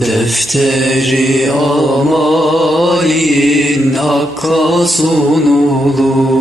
Defteri amalin hakka sunulur.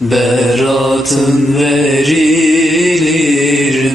Beratın verilir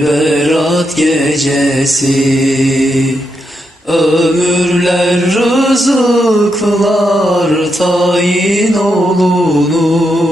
berat gecesi Ömürler rızıklar tayin olunur.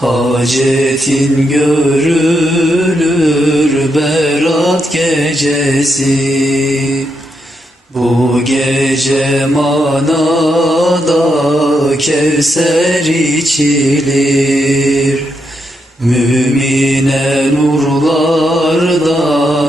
Hacetin görülür berat gecesi. Bu gece manada Kevser içilir Mümine nurlardan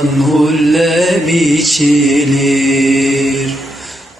hulle biçilir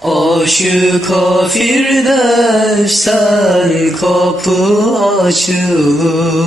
Aşık kafir dersen kapı açılır.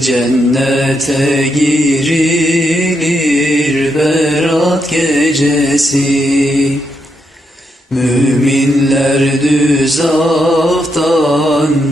Cennete girilir berat gecesi Müminler düzaftan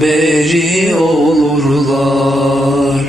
beri olurlar.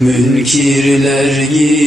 Münkirler gidecek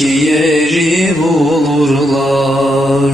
yeri bulurlar.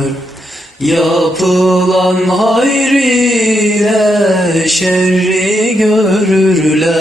Yapılan hayr ile şerri görürler.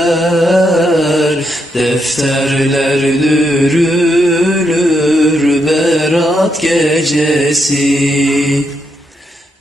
Defterler dürülür berat gecesi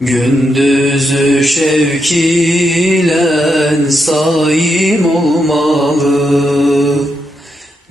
Gündüzü şevk ile saim olmalı.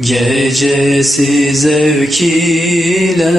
Gecesi zevk ile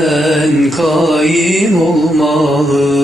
kaim olmalı.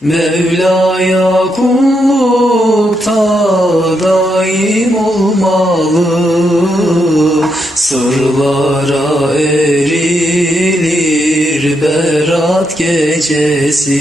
Mevla'ya kullukta daim olmalı Sırlara erilir berat gecesi.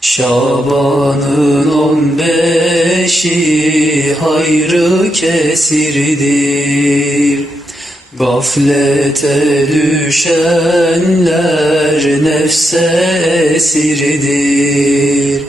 Şaban'ın on beşi hayrı kesirdir. Gaflete düşenler nefse esirdir.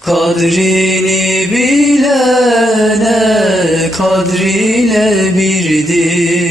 Kadrini bilene kadriyle birdir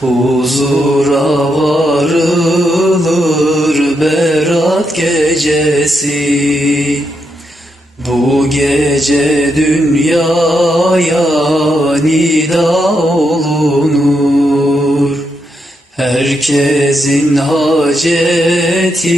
Huzura varılır berat gecesi. Bu gece dünyaya nida olunur. Herkesin haceti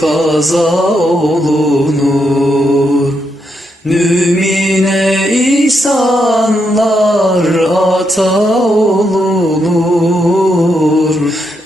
kaza olunur. Mümine ihsanlar ata olunur.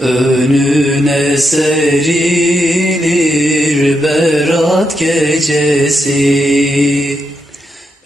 Önüne serilir berat gecesi.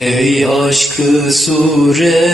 Ey aşkı sureyi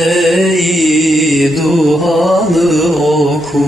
duhanı oku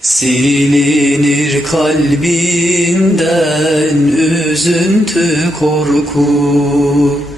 Silinir kalbinden üzüntü korku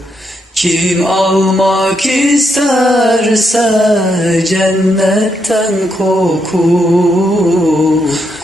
Kim almak isterse cennetten koku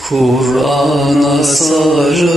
Kur'an'a sarılır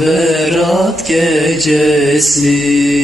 berat gecesi